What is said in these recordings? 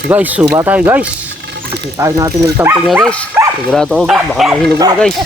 Guys, suba tayo guys. Tayo natin yung tampo niya guys. Sigurado ako guys, baka mahinog na guys.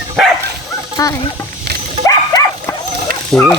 Hi. Oo.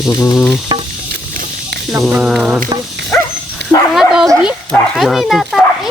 Mm, mga Mga doggy. aso Ay, may natay.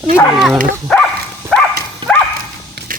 May natay.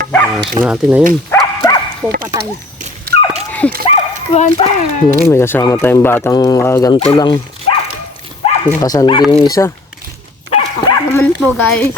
Mga aso natin na yun. Pupatay. One time. Ano, may kasama tayong batang uh, ganito lang. Nakasandi yung isa. Ako naman po, guys.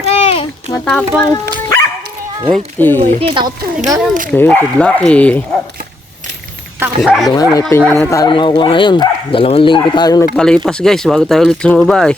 Hey, matapang. Wait, eh. Hindi, takot talaga. Blacky. Takot. Masyado nga, may pinya na tayo makakuha ngayon. Dalawang linggo tayong nagpalipas guys, bago tayo ulit sumabay.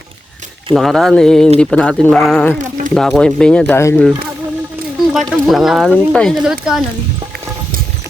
Nakaraan eh, hindi pa natin ma nakakuha yung pinya dahil Langanin pa eh.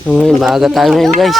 Ngayon, maaga tayo ngayon guys.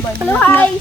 Hello, guys!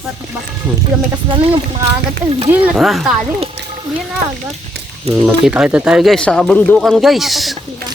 Sila may kasalanan yung ba't nakakagat ka. Hindi na Ah. tali. Hindi na nakagat. Magkita-kita tayo guys sa kabundukan guys. Sila.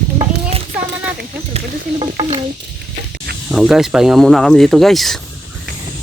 Kung maingay kasama natin, syempre, pwede sila magpingay. Oh guys, pahinga muna kami dito guys.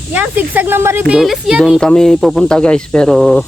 Yan, sigsag ng Do Maribelis yan. doon kami pupunta guys, pero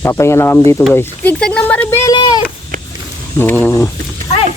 papahinga lang kami dito guys. Sigsag ng Maribelis! Um, Ay!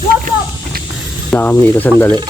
What's up? na kami dito sandali.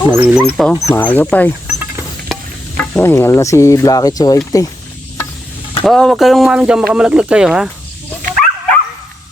Malilim pa oh, maaga pa eh. Oh, hingal na si Blackit si White eh. Oh, wag kayong manong dyan, baka malaglag kayo ha.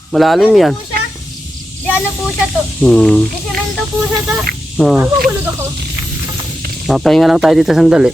Malalim yan. Di ano po siya to. Hmm. Di semento po siya to. Oh, Mahulog ako. papahinga lang tayo dito sandali.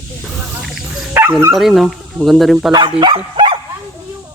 Yan pa rin oh. Maganda rin pala dito.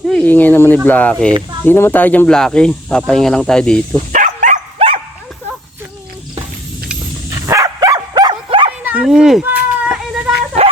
Eh, ingay naman ni Blacky. Hindi naman tayo dyan Blacky. Papahinga lang tayo dito. Eh, Ah, inanasa.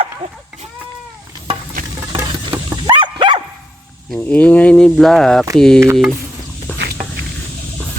Ang ingay ni Blacky.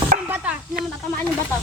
Yung bata. Hindi naman tatamaan yung bata.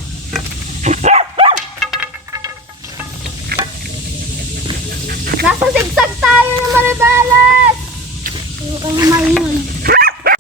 Nasa sigsag tayo ng Maribelis! Huwag kang humayon.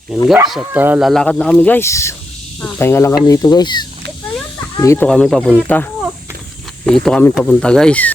Yan guys, at ah, lalakad na kami guys. Pahinga lang kami dito guys. Dito kami papunta. Dito kami papunta guys.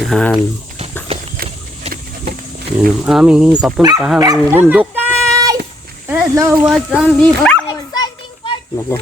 Yan. Yan ang aming papuntahang bundok. Guys! Hello, what's up, people? Exciting part! Nako.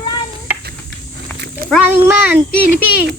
Running Man, Philippines!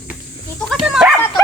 Dito ka sa mga bato.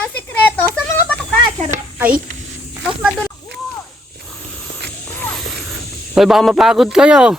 Ang sikreto sa mga bato ka. Charot. Ay. Mas madun. Hoy, baka mapagod kayo.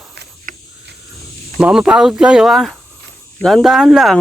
Baka mapagod kayo ha. Dahan-dahan lang.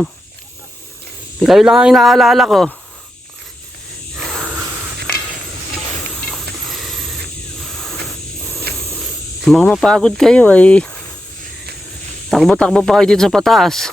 Kayo lang ang inaalala ko. Mga mapagod kayo ay takbo-takbo pa kayo dito sa pataas.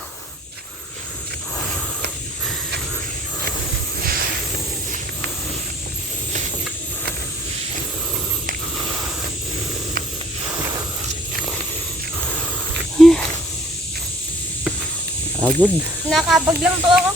Pagod. Nakabag lang to ako.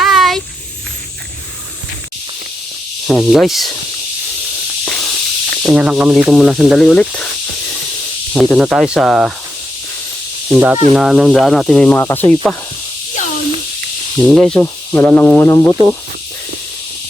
Hi! Ayan guys. Kaya lang kami dito muna sandali ulit. Dito na tayo sa yung dati na anong daan natin may mga kasoy pa. Yan guys oh. Wala nangungunang buto.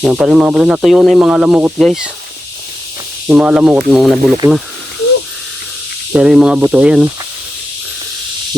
Yan pa rin mga buto. Natuyo na yung mga lamukot guys. Yung mga lamukot mga nabulok na. Pero yung mga buto ayan oh.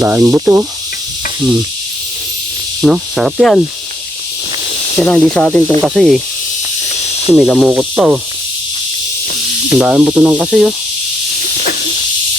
Daming buto oh. Hmm. No? Sarap yan. Kaya hindi sa atin tong kasoy eh. May lamukot pa oh. Ang daming buto ng kasoy oh.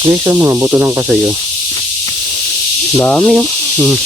Guys, oh, mga buto ng kasoy oh. Ang Dami oh. Hmm.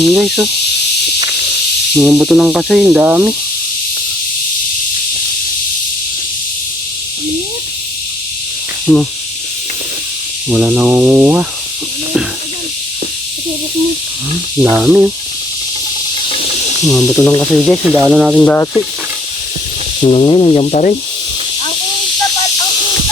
Yan guys oh. Mga buto ng kasoy, ang dami. Ano? Wala nangunguha. Ang dami oh. Mga buto ng kasoy guys, daanan natin dati. Hanggang ngayon, nandiyan pa rin. Ang init na pa, ang init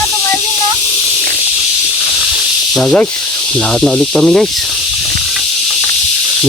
na guys, lakad na ulit kami guys.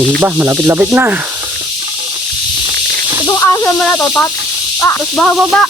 Yan ba, malapit-lapit na. Itong asa mo na to, tot. Ah, tapos baba-baba.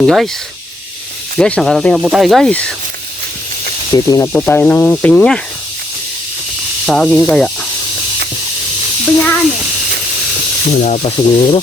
Guys, guys, nakarating na po tayo guys. Titingin na po tayo ng pinya. Saging kaya. Banyan eh. Wala pa siguro.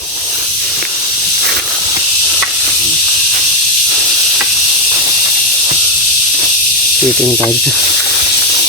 Titingin tayo dito.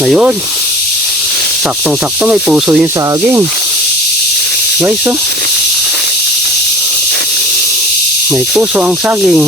Ngayon. Saktong-sakto may puso yung saging. Guys, oh. May puso ang saging.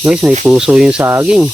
Guys, may puso yung saging.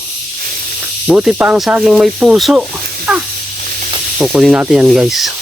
Buti pa ang saging may puso. Kukunin natin yan, guys.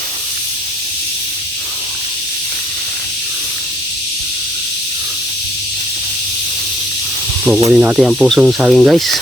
Kukunin natin ang puso ng saging, guys.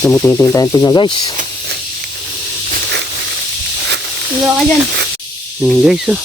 Tumutingin-tingin tayo pinya, guys. Wala ka dyan. Yun, guys, oh.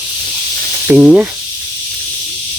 Pinya.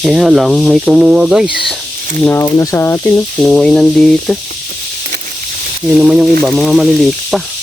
Kaya lang, may kumuha, guys. Nauna sa atin, oh. Kumuha yun nandito. Yun naman yung iba, mga maliliit pa.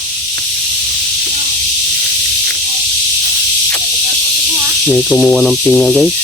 May kumuha ng pinya, guys.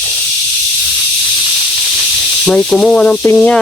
May kumuha ng pinya.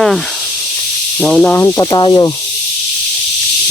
Naunahan pa tayo.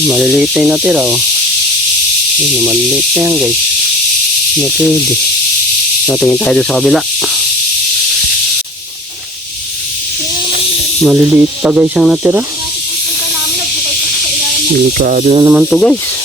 Maliliit na yung natira, oh. Yun, maliliit na yan, guys. Na pwede. Natingin tayo sa kabila. Maliliit pa guys ang natira. Delikado na naman to guys.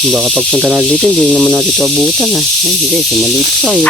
Baka pagpunta natin dito, hindi naman natin ito abutan ha. Ay guys, maliit pa eh.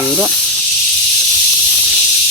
Mura.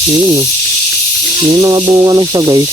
Yun oh. May mga bunga ng sa guys.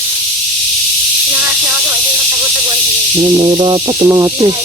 May mura pa ito mga ito eh.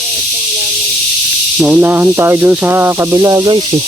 Naunahan tayo dun sa kabila guys eh.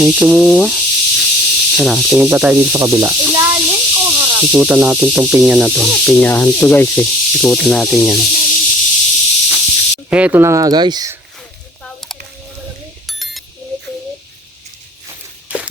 May kumuha. Tara, tingin pa tayo dito sa kabila. O? Ikutan natin tong pinya na to. Pinyahan to guys eh. Ikutan natin yan. Heto na nga guys.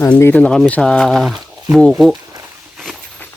Nandito na kami sa buko.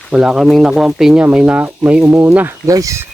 Wala kaming nakuha pinya. May, na, may umuna guys.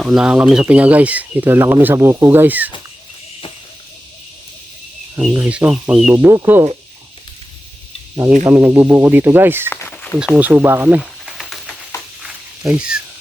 Naunahan kami sa pinya guys. Dito lang kami sa buko guys. Ang guys oh, magbubuko. Lagi kami nagbubuko dito guys. Pag sumusuba kami. Guys.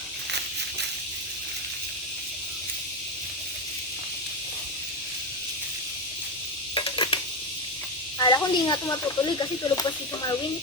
Kala ko hindi nga ito matutuloy kasi tulog pa si Marwin.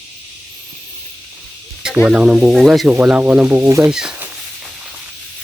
Kuha lang ng buko guys. Kuha lang ako ng buko guys.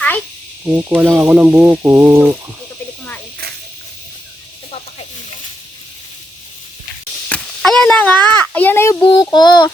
Ay! Kuha lang ako ng buko. Hindi ka pwede kumain. Ito papakainin. Ayan na nga! Ayan na yung buko.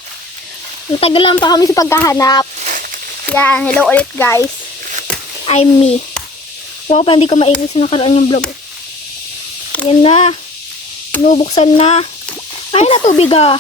Natagal lang pa kami sa pagkahanap. Yan, hello ulit guys. I'm me. Wow, pa hindi ko maingay sa nakaraan yung vlog. Ayan na. Binubuksan na. Ay, natubig ah.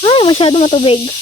Ay, masyado matubig.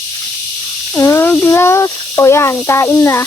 Mm, glass. O yan, kain na.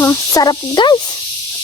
Oh, sarap guys.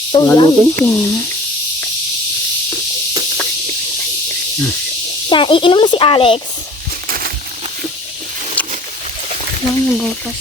So, Ano yummy. to? Yan, iinom na si Alex. Lang yung bukas.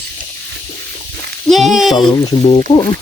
Yay! Sabaw mo sa buko. ah.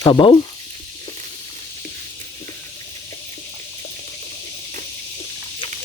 Sabaw.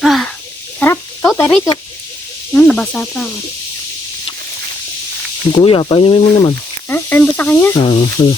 Ah, sarap. Oh, tarito. Hmm, nabasa pa. Kuya, painumin mo naman. Ha? Ano ba sa kanya? Ah, sige.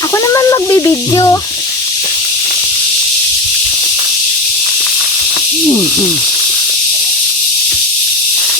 Ako naman magbibideo.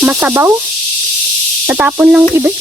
Masabaw? Natapon lang iba. eh.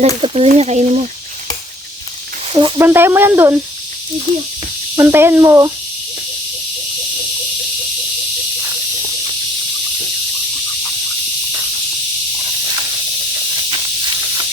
Lagi ka pa niya, kainin mo. Oh, bantayan mo yan doon. Sige. Bantayan mo.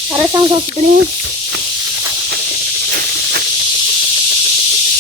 Para siyang soft drink.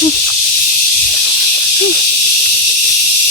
Hmm.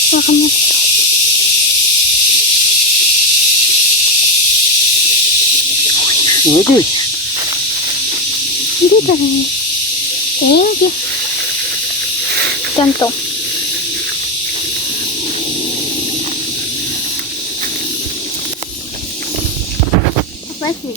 Baka mo. Pwede. Hindi pa Entende? Tentou. Vai sim.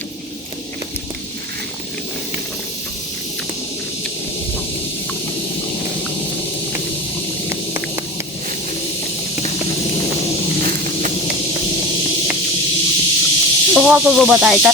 Rosa vou botar aí, tá?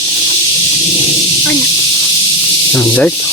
Olha. Não.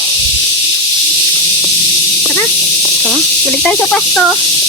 Tayo sa pasto.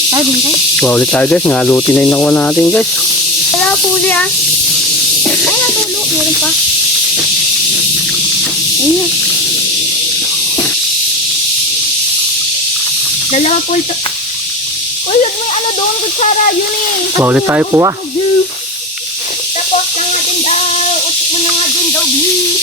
Tayo din tayo. So ulit tayo guys. Ngaluti na yung nakuha natin guys. Wala puli ah. Ay, natulo. Meron pa. Ayun. Dalawa po ito. Uy, wag mo yung ano doon, kutsara. Yun eh. So ulit tayo kuha. Tapos na nga din daw. Utok mo na nga din daw. Blue.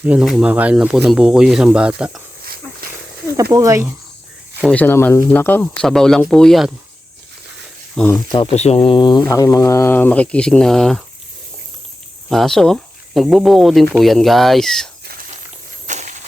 Yan o, kumakain na po ng buko yung isang bata. Ito po guys. Yung isa naman, nakaw, sabaw lang po yan. Oh, tapos yung aking mga makikising na aso, oh, nagbubuko din po yan guys.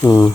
Hmm.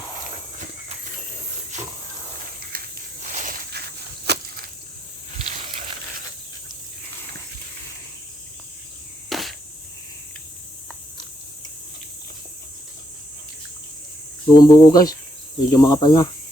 Yung buko guys, medyo makapal na.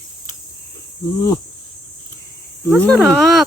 Mm. Masarap.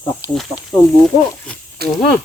Saktong-sakto ang buko. Mhm.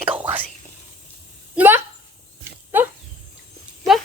Ikaw kasi. Diba? Diba? Diba?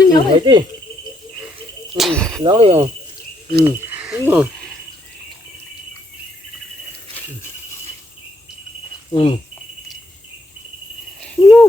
Mm, ito eh. Laki oh. Mm. Mm. Mm. Ano?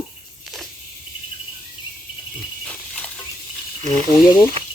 Yung kuya mo.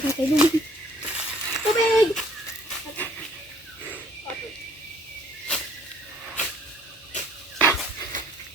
Tubig!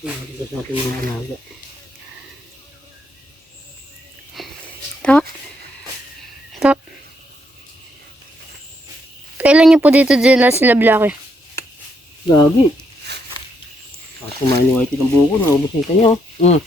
Matigas natin mga alaga. Ta. Ta. Kailan niyo po dito din na sila Blacky? Lagi. At kumain ni Whitey ng buko, naubos na yung kanya. oh. Mm.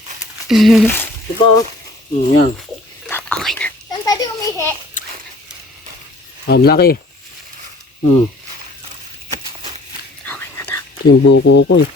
Ito oh. Mm, yan. Okay na. Saan tayo umihi? Ah, laki. Hmm. Okay na ta. Ito yung buko ko eh.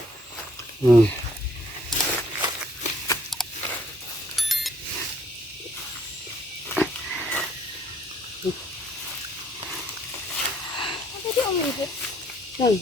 Hmm. Umihi? Yan.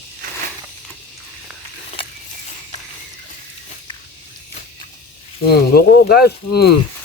Hmm, buko guys. Hmm.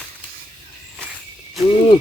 Hmm.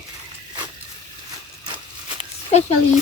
Especially,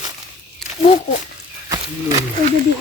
buko. Ay, dadi.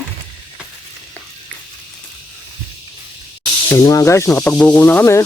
Ayun nga guys, nakapagbuko na kami.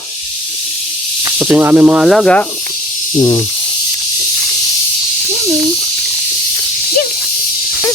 Ito yung aming mga alaga. Hmm. Yummy.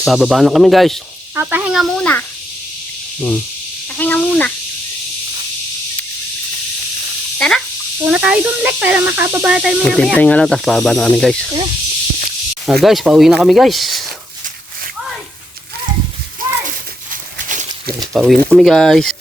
Bababa na kami guys. Ah, pahinga muna. Hmm. Pahinga muna. Puna tayo doon, Lek, para makababa tayo maya maya. Magtintay nga lang, tapos bababa na kami guys. Eh. Ah guys, pauwi na kami guys. Guys, pauwi na kami guys.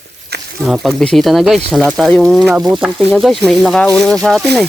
Pagbisita na guys. Wala tayong naabutang pinya guys. May nakauna na sa atin eh.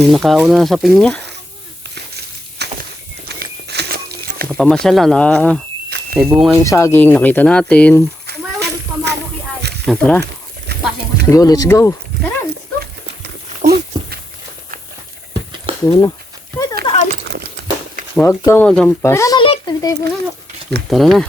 May nakauna na sa pinya. Nakapamasyal na. na may bunga yung saging. Nakita natin. Umawalit pa go, let's go. Tara, let's go. Come on. Yun na. Ay, tataan. Huwag kang magampas. Tara na, Lek. Tayo po na. Tara na.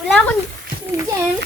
Wala akong gem.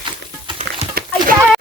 Ay, gem!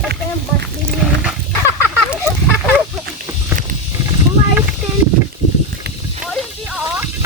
Ito yung birthday niya. Umayos din. Oh, hindi oh.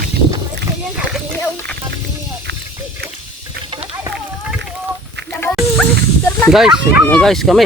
Guys, ito na guys kami.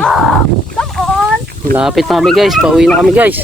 Come on! Lapit na kami guys. Pauwi na kami guys.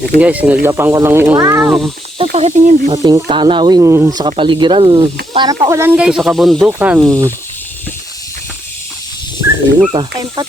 Ito guys, naglapan ko lang yung Ito, pakitin yung view. ating tanawin sa kapaligiran. Para pa ulan Ito guys. sa kabundukan. Init ah. Kain pat.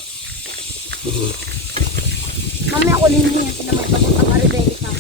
Mamaya ko din yan. Pinamay pa ng pang-aribelis na.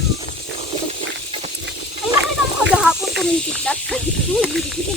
Ay, nakita mo kagahapon tumitik dat. Ay, ka rin kita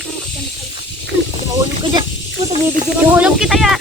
Mahulog ka dyan. Mahulog kita ya.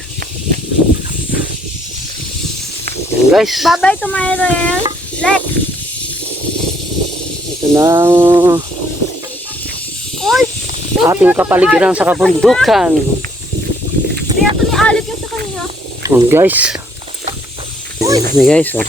Yan guys. Bye-bye to my real. Lex. Ito ng Uy! ating kapaligiran sa kabundukan. Kaya ito ni Alip yung sa kanya. Yan guys. Yan guys. Oh.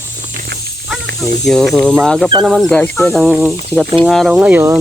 Medyo maaga pa naman guys. Kaya lang sikat na yung araw ngayon.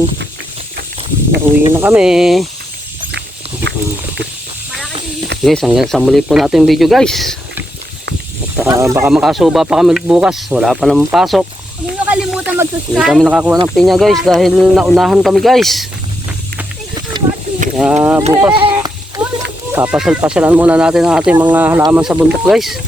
Nauwi na kami. Guys, hanggang sa muli po natin video guys. At ah, baka makasuba pa kami bukas. Wala pa naman pasok. Huwag niyo kalimutan Hindi mag-subscribe. kami nakakuha ng pinya guys dahil naunahan kami guys. Kaya bukas papasal-pasalan muna natin ang ating mga halaman sa bundok guys.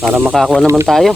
Para makakuha naman tayo.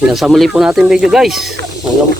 Hanggang sa muli po natin video guys. Hanggang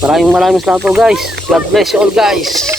maraming maraming salamat po guys. God bless you all guys.